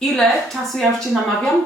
Ile czasu ja już Cię namawiam?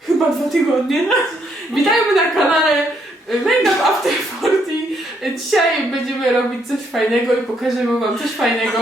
Chyba dwa tygodnie. Witajmy na kanale Make Up After 40. Dzisiaj będziemy robić coś fajnego i pokażemy Wam coś fajnego.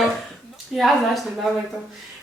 Ja zacznę, dawaj to.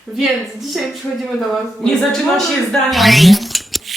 Więc dzisiaj przychodzimy do Was. Nie zaczyna się zdania.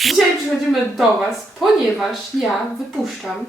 Dzisiaj przychodzimy do Was, ponieważ ja wypuszczam.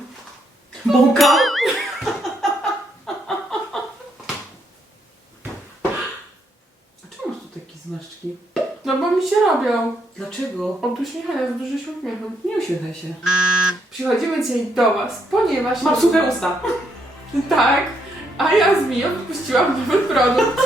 Bąka? A czemu masz tu takie zmarszczki? No bo mi się robią. Dlaczego? Od uśmiechania, za dużo się uśmiecham. Nie uśmiechaj się. Przychodzimy dzisiaj do Was, ponieważ... Mam suche usta. Tak, a ja z Miją wypuściłam nowy produkt.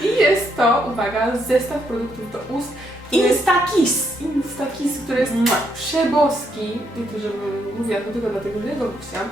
I jest to, uwaga, zestaw produktów do ust. który jest Instakis. Instakis, który jest przeboski. Nie to, żebym mówiła to tylko dlatego, że go chciałam,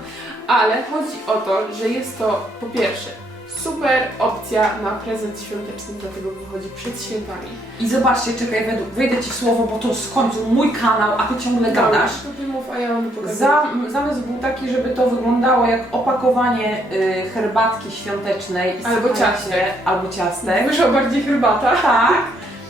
ale chodzi o to, że jest to po pierwsze super opcja na prezent świąteczny, dlatego wychodzi przed świętami. I zobaczcie, czekaj, według- wejdę Ci słowo, bo to w końcu mój kanał, a Ty ciągle gadasz. To ty mów, a ja mam zamysł był taki, żeby to wyglądało jak opakowanie y, herbatki świątecznej. Albo ciastek. Albo ciastek. Wyszła bardziej herbata. Tak,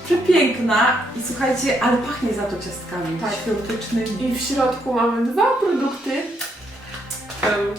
przepiękna i słuchajcie, ale pachnie za to ciastkami Tak. świątecznymi. I w środku mamy dwa produkty.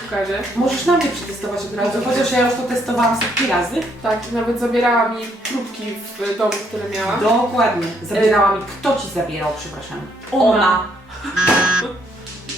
Pokażę. Możesz na mnie przetestować od razu, chociaż ja już to testowałam setki razy. Tak, nawet zabierała mi próbki w domu, które miałam. Dokładnie. Zabierała mi. Kto ci zabierał, przepraszam? Ona.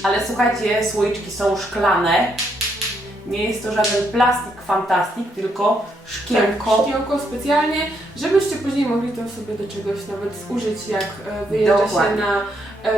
Ale słuchajcie, słoiczki są szklane. Nie jest to żaden plastik fantastik, tylko szkiełko. Tak, szkiełko specjalnie, żebyście później mogli to sobie do czegoś nawet użyć, jak e, wyjeżdża się Dokładnie. na e,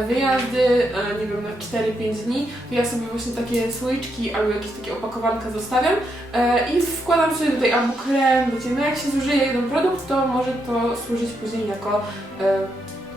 wyjazdy, e, nie wiem, na 4-5 dni, to ja sobie właśnie takie słoiczki albo jakieś takie opakowanka zostawiam e, i wkładam sobie tutaj albo krem, wiecie, no jak się zużyje jeden produkt, to może to służyć później jako e,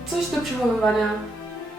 coś do przechowywania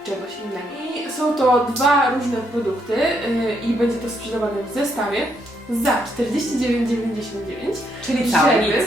czegoś innego. I są to dwa różne produkty e, i będzie to sprzedawane w zestawie za 49,99 Czyli cały żeby.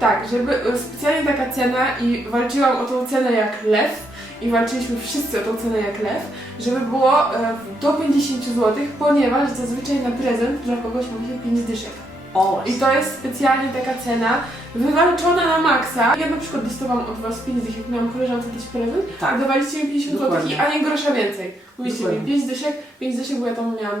Tak, żeby e, specjalnie taka cena i walczyłam o tą cenę jak lew i walczyliśmy wszyscy o tą cenę jak lew, żeby było e, do 50 zł, ponieważ zazwyczaj na prezent dla kogoś ma się 5 dyszek. O, I to jest specjalnie taka cena wywalczona na maksa. Ja na przykład dostałam od Was 5 dyszek, jak miałam koleżance jakiś prezent, tak. dawaliście mi 50 zł, Dokładnie. a nie grosza więcej. Mówicie mi Dokładnie. 5 dyszek, 5 dyszek, bo ja tam miałam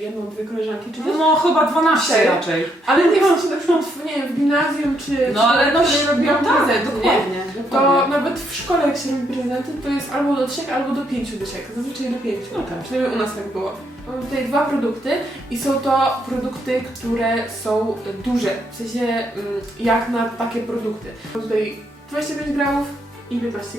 jedną, dwie koleżanki czy coś. No chyba 12 Cztery. raczej. Ale nie wiem, czy na przykład w, nie wiem, w gimnazjum, czy No ale no, robiłam no tak, prezenty, nie? To dokładnie. nawet w szkole, jak się robi prezenty, to jest albo do trzech, albo do pięciu dyszek. Zazwyczaj do pięciu. No tak. Przynajmniej u nas tak było. Mamy tutaj dwa produkty i są to produkty, które są duże. W sensie mm, jak na takie produkty. Mam tutaj 25 gramów i 15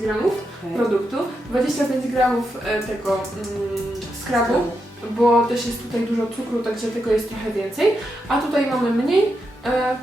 gramów Okej. produktu, 25 gramów e, tego mm, skrabu, bo też jest tutaj dużo cukru, także tego jest trochę więcej. A tutaj mamy mniej,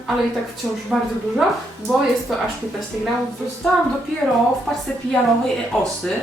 ale i tak wciąż bardzo dużo, bo jest to aż 15 gramów. Dostałam dopiero w paczce PR-owej EOSy.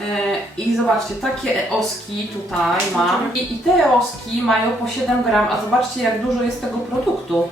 E, I zobaczcie, takie EOSki tutaj mam. I, I te EOSki mają po 7 gram, a zobaczcie jak dużo jest tego produktu.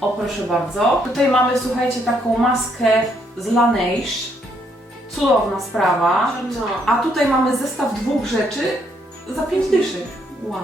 O proszę bardzo. Tutaj mamy, słuchajcie, taką maskę z Laneige. Cudowna sprawa. A tutaj mamy zestaw dwóch rzeczy za 5 dyszek. Wow.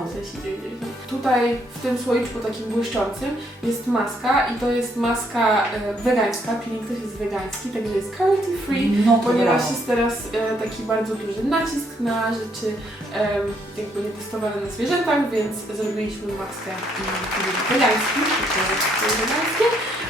Tutaj w tym słoiczku takim błyszczącym jest maska i to jest maska e, wegańska, peeling też jest wegański, także jest cruelty free. No to Ponieważ brawo. jest teraz e, taki bardzo duży nacisk na rzeczy em, jakby nietestowane na zwierzętach, więc zrobiliśmy maskę mm, wegański, to jest wegańskie.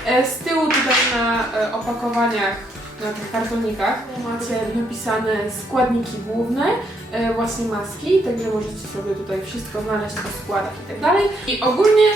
E, z tyłu tutaj na e, opakowaniach, na tych kartonikach macie napisane składniki główne e, właśnie maski, także możecie sobie tutaj wszystko znaleźć o składach i tak dalej. I ogólnie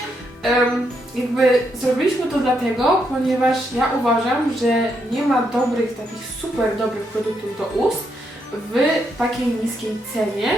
jakby zrobiliśmy to dlatego, ponieważ ja uważam, że nie ma dobrych, takich super dobrych produktów do ust w takiej niskiej cenie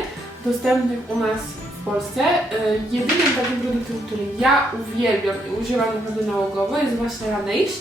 dostępnych u nas w Polsce. E, Jedynym takim produktem, który ja uwielbiam i używam naprawdę nałogowo jest właśnie Laneige.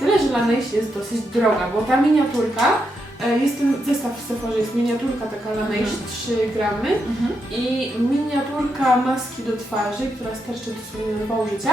Tyle, że Laneige jest dosyć droga, bo ta miniaturka, e, jest ten zestaw w Sephorze, jest miniaturka taka Laneige Mhm. 3 gramy Mhm. i miniaturka maski do twarzy, która starczy dosłownie na wał życia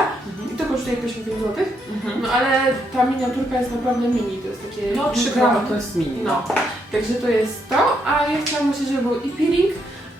i to kosztuje 55 zł. Mhm. No ale ta miniaturka jest naprawdę mini, to jest takie... No 3 gramy to jest mini. No, także to jest to, a ja chciałam myśleć, żeby był i peeling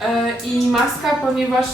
e, i maska, ponieważ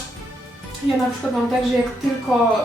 ja na przykład mam tak, że jak tylko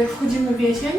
e, wchodzimy w jesień,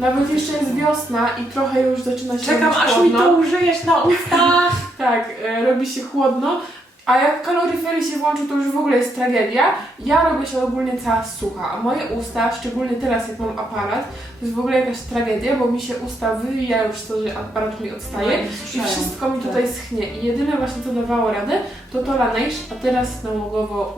Nawet jeszcze jest wiosna i trochę już zaczyna się Czekam robić aż mi chłodno. to użyjesz na ustach. Tak, e, robi się chłodno. A jak kaloryfery się włączą, to już w ogóle jest tragedia. Ja robię się ogólnie cała sucha, a moje usta, szczególnie teraz jak mam aparat, to jest w ogóle jakaś tragedia, bo mi się usta wywija już to, że aparat mi odstaje i wszystko mi tutaj schnie. I jedyne właśnie co dawało radę, to to Laneige, a teraz nałogowo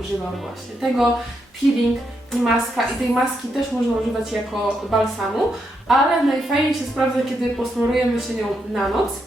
używam właśnie tego. Peeling maska i tej maski też można używać jako balsamu, ale najfajniej się sprawdza, kiedy posmarujemy się nią na noc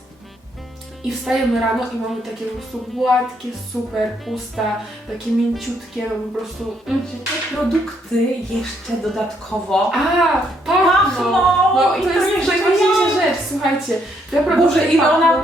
i wstajemy rano i mamy takie po prostu gładkie, super usta, takie mięciutkie, no po prostu... Mm. Te produkty jeszcze dodatkowo A, pachną! pachną! No i to jest jeszcze najważniejsza nie. rzecz, słuchajcie. Te produkty Boże, pachną. ona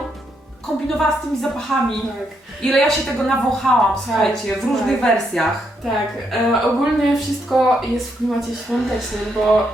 kombinowała z tymi zapachami. Tak. Ile ja się tego nawąchałam, słuchajcie, w tak. różnych wersjach. Tak, e, ogólnie wszystko jest w klimacie świątecznym, bo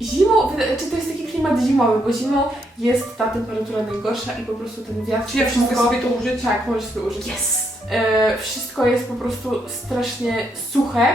zimą, czy to jest taki klimat zimowy, bo zimą jest ta temperatura najgorsza i po prostu ten wiatr. Czy ja mogę wszystko- sobie to użyć? Tak, możesz sobie użyć. Yes! E, wszystko jest po prostu strasznie suche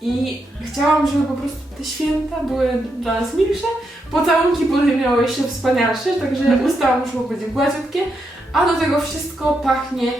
i chciałam, żeby po prostu te święta były dla nas milsze. Pocałunki były miały jeszcze wspanialsze, także usta muszą być gładziutkie, a do tego wszystko pachnie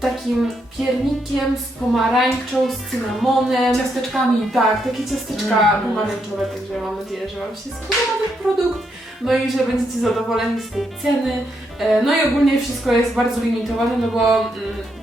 takim piernikiem z pomarańczą, z cynamonem. Ciasteczkami. Tak, takie ciasteczka Mhm. pomarańczowe, także mam nadzieję, że Wam się spodoba ten produkt, no i że będziecie zadowoleni z tej ceny. E, No i ogólnie wszystko jest bardzo limitowane, no bo mm,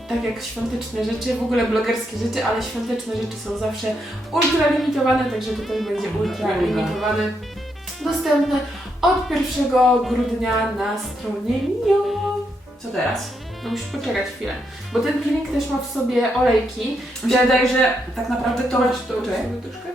tak jak świąteczne rzeczy, w ogóle blogerskie rzeczy, ale świąteczne rzeczy są zawsze ultra limitowane, także tutaj będzie ultra Ultra. limitowane. Dostępne od 1 grudnia na stronie Mio. Co teraz? No musisz poczekać chwilę, bo ten peeling też ma w sobie olejki. Mi się wydaje, że tak naprawdę to... masz Czekaj. sobie troszkę.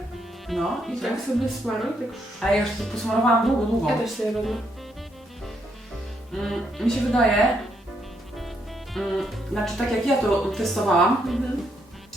No, I tak tak. sobie smaruj, tak A ja już to posmarowałam długo, długo. Ja też sobie robię. Mm, mi się wydaje, mm, znaczy tak jak ja to testowałam,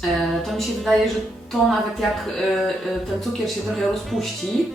e, to mi się wydaje, że to nawet jak e, e, ten cukier się trochę rozpuści, i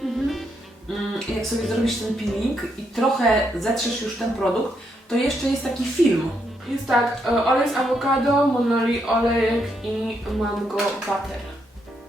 jak sobie zrobisz ten peeling i trochę zetrzesz już ten produkt, to jeszcze jest taki film. Jest tak, e, olej z awokado, monoli olejek i mango butter.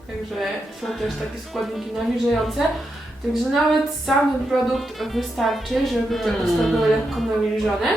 Także są też takie składniki nawilżające. Także nawet sam ten produkt wystarczy, żeby te Mm. usta były lekko nawilżone,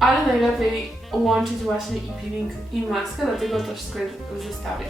ale najlepiej łączyć właśnie i peeling i maskę, dlatego to wszystko jest w zestawie.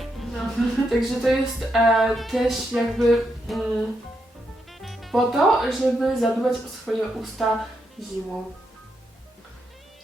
Także to jest e, też jakby mm, po to, żeby zadbać o swoje usta zimą.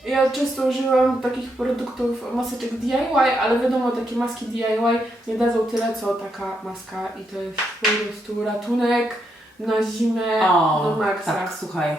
Ja często używam takich produktów, maseczek DIY, ale wiadomo, takie maski DIY nie dadzą tyle, co taka maska i to jest po prostu ratunek na zimę do maksa. tak, słuchaj.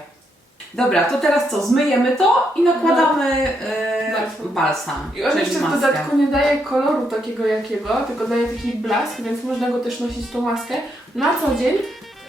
Dobra, to teraz co? Zmyjemy to i nakładamy e, Balsam. balsam. I on jeszcze w dodatku nie daje koloru takiego jakiego, tylko daje taki blask, więc można go też nosić tą maskę na co dzień.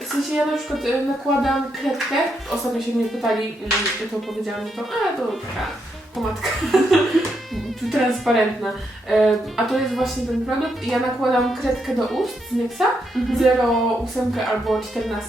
W sensie ja na przykład e, nakładam kredkę, ostatnio się mnie pytali, i to powiedziałam, że to, a to taka pomadka transparentna. E, A to jest właśnie ten produkt ja nakładam kredkę do ust z NYXa, Mhm. 0,8 albo 14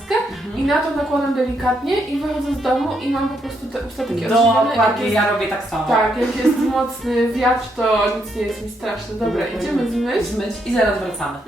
i na to nakładam delikatnie i wychodzę z domu i mam po prostu te usta takie Dokładnie, ja robię tak samo. tak, jak jest mocny wiatr, to nic nie jest mi straszne. Dobra, idziemy zmyć. Zmyć i zaraz wracamy.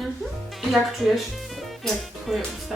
I jak czujesz? Jak twoje usta?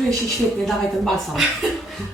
Czuję się świetnie, dawaj ten balsam.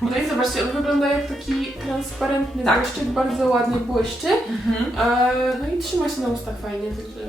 No i zobaczcie, on wygląda jak taki transparentny Tak. błyszczyk, bardzo ładnie błyszczy. Mhm. E, no i trzyma się na ustach fajnie, także...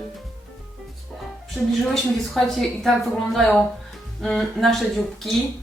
Przybliżyłyśmy się, słuchajcie, i tak wyglądają mm, nasze dzióbki.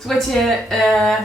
Słuchajcie, e,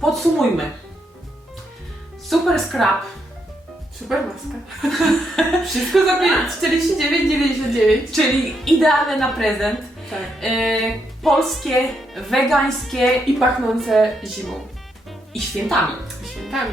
podsumujmy. Super scrap, Super maska. Wszystko za 49,99. czyli idealne na prezent. Tak. E, polskie, wegańskie I pachnące zimą. i świętami. Świętami.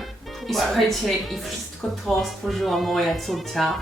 I Dokładnie. słuchajcie, i wszystko to stworzyła moja córcia,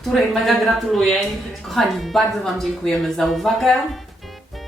której mega gratuluję. Kochani, bardzo Wam dziękujemy za uwagę.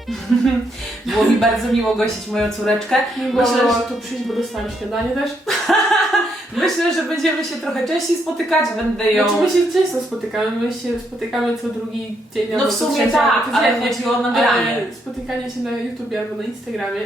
Było mi bardzo miło gościć moją córeczkę. Nie Myślę, że- tu przyjść, bo dostałam śniadanie też. Myślę, że będziemy się trochę częściej spotykać. Będę ją. Znaczy my się często spotykamy, my się spotykamy co drugi dzień No w sumie trzeci, tak, ale chodzi o nagranie. Ale spotykanie się na YouTubie albo na Instagramie.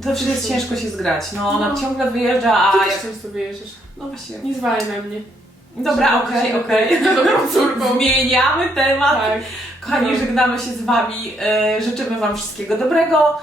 Zawsze jest ciężko się zgrać. No, ona No. ciągle wyjeżdża, a Ty jak. też często wyjeżdżasz. No właśnie. Nie zwalaj na mnie. Dobra, okej, okej. Zmieniamy temat. Tak. Kochani, No. żegnamy się z Wami. E, życzymy Wam wszystkiego dobrego.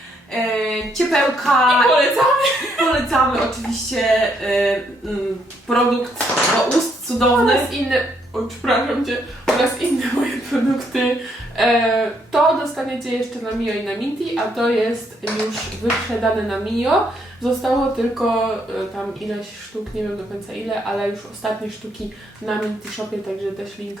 E, ciepełka. Polecamy! Polecamy oczywiście e, mm, produkt do ust cudowny. Oraz inne, oj przepraszam Cię, oraz inne moje produkty. E, to dostaniecie jeszcze na Mio i na Minty, a to jest już wyprzedane na Mio. Zostało tylko e, tam ileś sztuk, nie wiem do końca ile, ale już ostatnie sztuki na Minty Shopie, także też link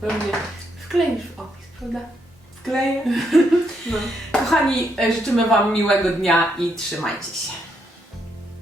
pewnie wkleisz w opis, prawda? No. Kochani, e, życzymy Wam miłego dnia i trzymajcie się.